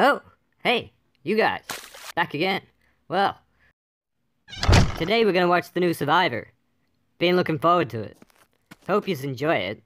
Oh, hey, you guys. Back again. Well, today we're gonna watch the new Survivor. Been looking forward to it. Hope you enjoy it.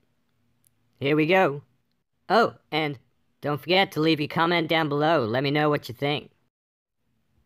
Here we go. Oh, and don't forget to leave your comment down below. Let me know what you think.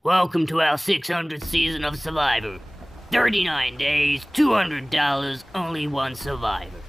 Welcome to our 600th season of Survivor. 39 days, $200, only one survivor.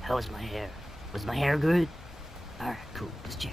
How was my hair? Was my hair good? Alright, cool. Just check.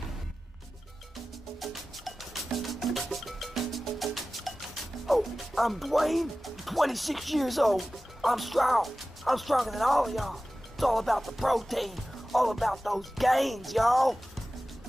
I'm Dwayne, 26 years old. I'm strong. I'm stronger than all of y'all. It's all about the protein, all about those gains, y'all.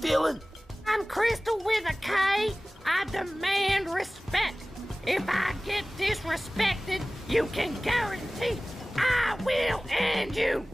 Feeling? I'm Crystal with a K. I demand respect. If I get disrespected, you can guarantee I will end you.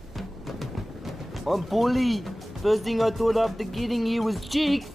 I'm Bully. First thing I thought after getting here was cheeks.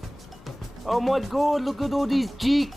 Oh my god, look at all these cheeks.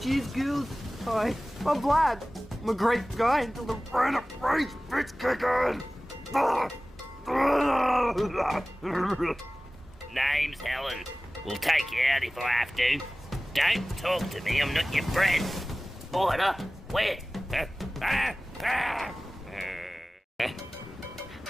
Cheers, girls. Hi, I'm Vlad. I'm a great guy until the brand of race bitch kicking. Name's Helen. We'll take you out if I have to. Don't talk to me, I'm not your friend. Order? Where?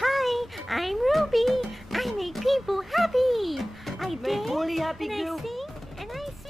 Hi, I'm Ruby. I make people happy. I dance Polly happy, and girl. I sing and I sing.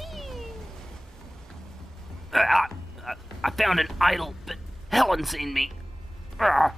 Uh, I, I found an idol, but Helen's seen me. Ah.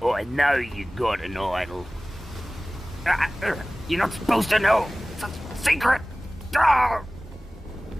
Oh, I know you got an idol. Uh, You're not supposed to know. It's a secret. Ah.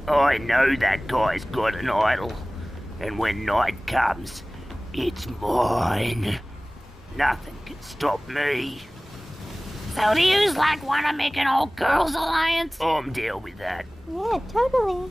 I know that guy's got an idol. And when night comes, it's mine. Nothing can stop me. So do you like want to make an old girls alliance? I'm down with that. Yeah, totally.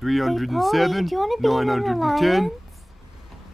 Hey, Polly, 307, do you want to be in an 910.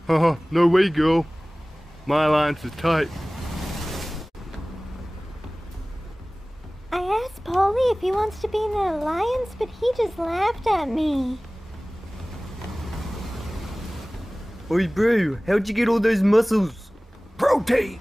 Haha, no way, girl. My alliance is tight. I asked Polly if he wants to be in an alliance, but he just laughed at me. Oi, bro, how'd you get all those muscles? Protein!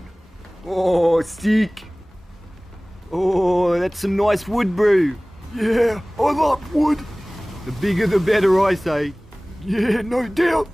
Oh, sick. Oh, that's some nice wood, bro. Yeah, I like wood. The bigger the better, I say. Yeah, no doubt.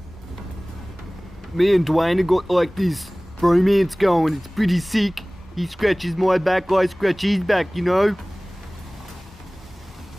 Me and Dwayne have got like this bromance going. It's pretty sick. He scratches my back, I scratch his back, you know?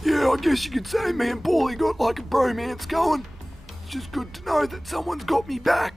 Yeah, I guess you could say me and Paulie got like a bromance going. It's just good to know that someone's got me back.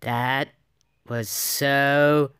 That was so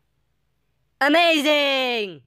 amazing!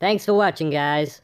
Thanks for watching, guys.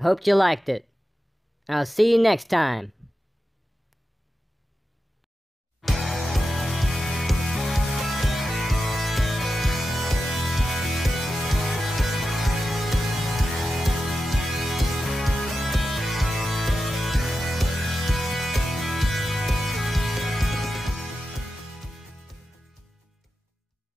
Hope you liked it. I'll see you next time.